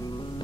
Mm-hmm.